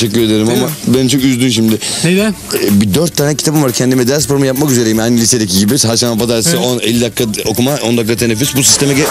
Teşekkür ederim Değil ama mi? beni çok üzdün şimdi. Neden? Ee, Bir dört tane kitabım var kendime ders programı yapmak üzereyim. Yani lisedeki gibi. Çarşamba pazartesi Evet. 10, 50 dakika okuma 10 dakika teneffüs. Bu sisteme ge-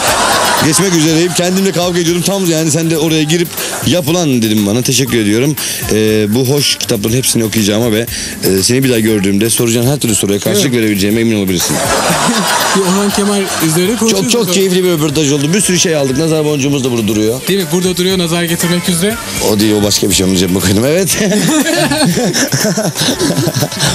geçmek üzereyim. Kendimle kavga ediyorum. Tam yani sen de oraya girip yapılan dedim bana. Teşekkür ediyorum. Ee, bu hoş kitapların hepsini okuyacağıma ve e, seni bir daha gördüğümde soracağın her türlü soruya karşılık verebileceğime emin olabilirsin. Orhan Kemal üzerine Çok konuşuyoruz. çok bakalım. keyifli bir röportaj oldu. Bir sürü şey aldık. Nazar boncuğumuz da burada duruyor. Değil mi? Burada duruyor nazar getirmek üzere. O değil o başka bir şey onu cebime koydum. Evet.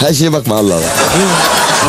her şeye bakma Allah Allah.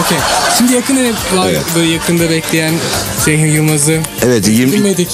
Okey. Şimdi yakında ne var Evet. böyle yakında bekleyen Ceyhun Yılmaz'ı? Evet 20, Bilmedik.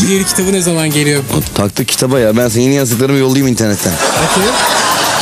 Şiir kitabı ne zaman geliyor? Taktık kitaba ya. Ben senin yeni yazdıklarımı yollayayım internetten. Okey.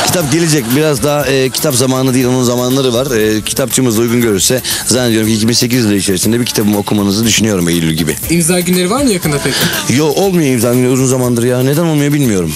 Kitap gelecek. Biraz daha e, kitap zamanı değil onun zamanları var. E, kitapçımız da uygun görürse zannediyorum ki 2008 yılı içerisinde bir kitabımı okumanızı düşünüyorum Eylül gibi. İmza günleri var mı yakında peki? Yo olmuyor imza günü uzun zamandır ya. Neden olmuyor bilmiyorum.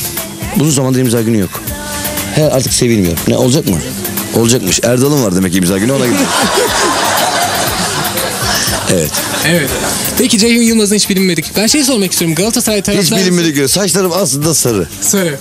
Uzun zamandır imza günü yok. He artık sevilmiyor. Ne olacak mı? Olacakmış. Erdal'ın var demek ki imza günü ona gidiyor. evet. Evet. Peki Ceyhun Yılmaz'ın hiç bilinmedik. Ben şey sormak istiyorum. Galatasaray taraftarı... Hiç bilinmedik göre. Saçlarım aslında sarı. Söyle.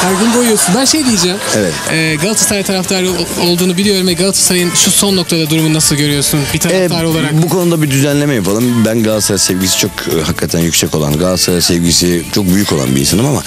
Her gün boyuyorsun. Ben şey diyeceğim. Evet. Ee, Galatasaray taraftarı ol- olduğunu biliyorum ve Galatasaray'ın şu son noktada durumunu nasıl görüyorsun? Bir E, taraftar olarak. bu konuda bir düzenleme yapalım. Ben Galatasaray sevgisi çok e, hakikaten yüksek olan, Galatasaray sevgisi çok büyük olan bir insanım ama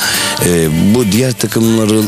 e, bu diğer takımları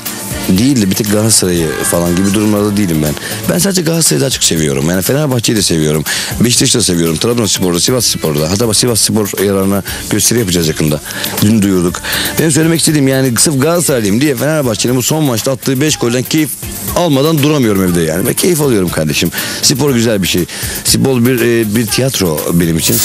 değil de bir tek Galatasaray'ı falan gibi durumlarda değilim ben. Ben sadece Galatasaray'ı daha çok seviyorum. Yani Fenerbahçe'yi de seviyorum. Beşiktaş'ı da seviyorum. Trabzonspor'da, Sivas Spor'da. Hatta Sivas Spor yararına gösteri yapacağız yakında. Dün duyurduk. Benim söylemek istediğim yani sırf Galatasaraylıyım diye Fenerbahçe'nin bu son maçta attığı 5 golden keyif almadan duramıyorum evde yani. Ben keyif alıyorum kardeşim. Spor güzel bir şey. Spor bir e, bir tiyatro benim için.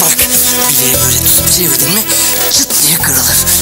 Bak bileği böyle tutup çevirdin mi çıt diye kırılır.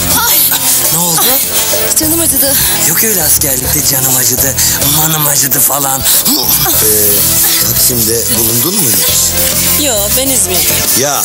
Acıdı. Yok öyle askerlikte canım acıdı, manım acıdı falan. Taksim'de bulundun mu hiç? Yo ben İzmir'de. Ya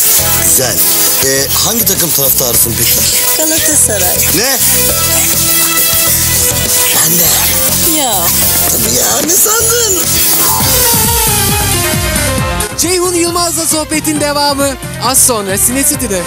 güzel. Ee, hangi takım taraftarısın peki? Galatasaray. Ne? Ben de. Ya. Tabii ya ne sandın? Ceyhun Yılmaz'la sohbetin devamı az sonra Sinecity'de.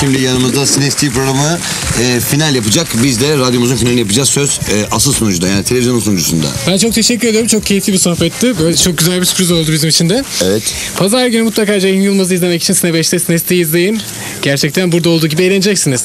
Şimdi yanımızda Sines TV programı e, final yapacak. Biz de radyomuzun finalini yapacağız. Söz e, asıl sunucuda yani televizyonun sunucusunda. Ben çok teşekkür ediyorum. Çok keyifli bir sohbetti. Böyle çok güzel bir sürpriz oldu bizim için de. Evet. Pazar günü mutlaka Ceyhun Yılmaz'ı izlemek için Sine 5'te Sinecity'yi izleyin. Gerçekten burada olduğu gibi eğleneceksiniz.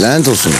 Lanet olsun.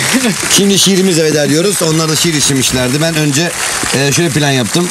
Şimdi şiirimize veda ediyoruz. Onlar da şiir işlemişlerdi. Ben önce e, şöyle plan yaptım.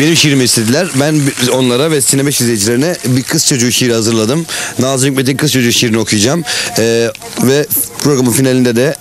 Benim şiirimi istediler. Ben onlara ve Sinema izleyicilerine bir kız çocuğu şiiri hazırladım. Nazım Hikmet'in kız çocuğu şiirini okuyacağım. E, ve programın finalinde de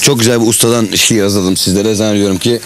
çok güzel bir ustadan şiir hazırladım sizlere. Zannediyorum ki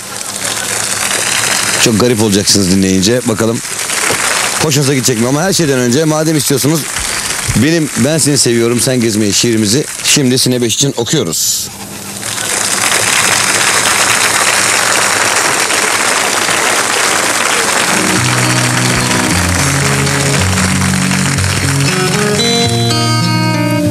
çok garip olacaksınız dinleyince. Bakalım hoşunuza gidecek mi? Ama her şeyden önce madem istiyorsunuz benim Ben Seni Seviyorum Sen Gezmeyi şiirimizi şimdi Sine 5 için okuyoruz.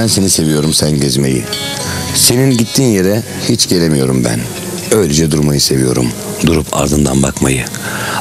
Ben seni seviyorum sen gezmeyi. Senin gittiğin yere hiç gelemiyorum ben. Öylece durmayı seviyorum. Durup ardından bakmayı.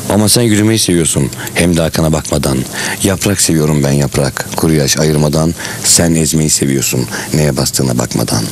Ama sen yürümeyi seviyorsun. Hem de arkana bakmadan. Yaprak seviyorum ben yaprak. Kuru yaş ayırmadan. Sen ezmeyi seviyorsun. Neye bastığına bakmadan.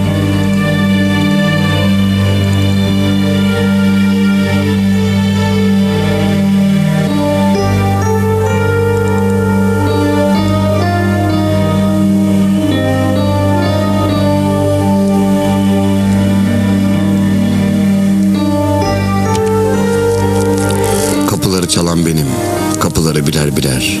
Kapıları birer birer.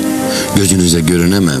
Gözünüze görünemem.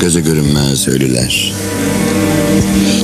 Göze görünmez ölüler.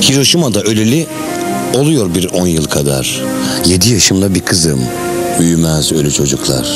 Hiroşima'da öleli oluyor bir on yıl kadar. Yedi yaşımda bir kızım. Büyümez ölü çocuklar.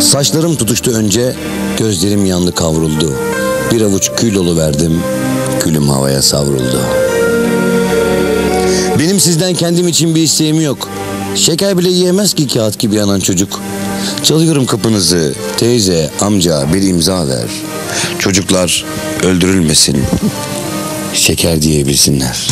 Saçlarım tutuştu önce, gözlerim yandı kavruldu. Bir avuç kül verdim, külüm havaya savruldu. Benim sizden kendim için bir isteğim yok. Şeker bile yiyemez ki kağıt gibi yanan çocuk. Çalıyorum kapınızı. Teyze, amca bir imza ver. Çocuklar öldürülmesin. Şeker diyebilsinler.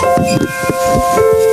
Sana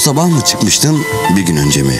Sabah mı çıkmıştın bir gün önce mi?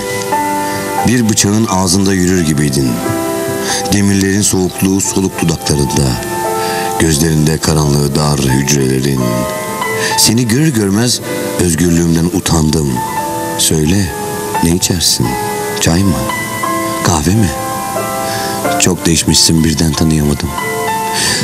Bir bıçağın ağzında yürür gibiydin. Demirlerin soğukluğu soluk dudaklarında. Gözlerinde karanlığı dar hücrelerin. Seni görür görmez özgürlüğümden utandım. Söyle ne içersin? Çay mı? Kahve mi? Çok değişmişsin birden tanıyamadım.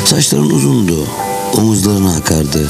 Saçların uzundu. Omuzlarına akardı.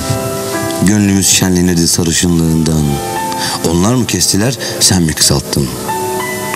Gönlümüz şenlenirdi sarışınlığından. Onlar mı kestiler, sen mi kısalttın?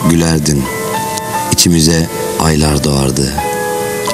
Gülerdin. İçimize aylar doğardı.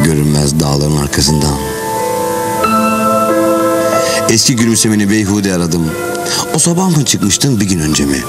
Görünmez dağların arkasından. Eski gülümsemeni beyhude aradım. O sabah mı çıkmıştın bir gün önce mi?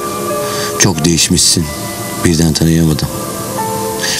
Çok değişmişsin. Birden tanıyamadım.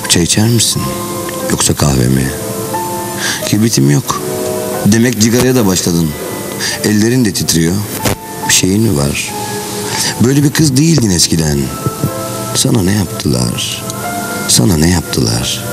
Çay içer misin? Yoksa kahve mi? Kibritim yok. Demek cigaraya da başladın. Ellerin de titriyor. Bir şeyin mi var? Böyle bir kız değildin eskiden. Sana ne yaptılar? Sana ne yaptılar?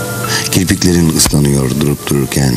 Kirpiklerin ıslanıyor durup dururken.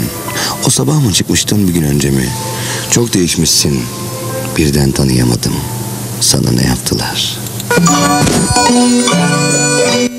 O sabah mı çıkmıştın bir gün önce mi? Çok değişmişsin. Birden tanıyamadım. Sana ne yaptılar?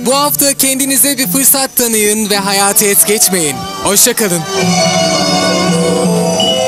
Bu hafta kendinize bir fırsat tanıyın ve hayatı es geçmeyin. Hoşçakalın.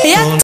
Ya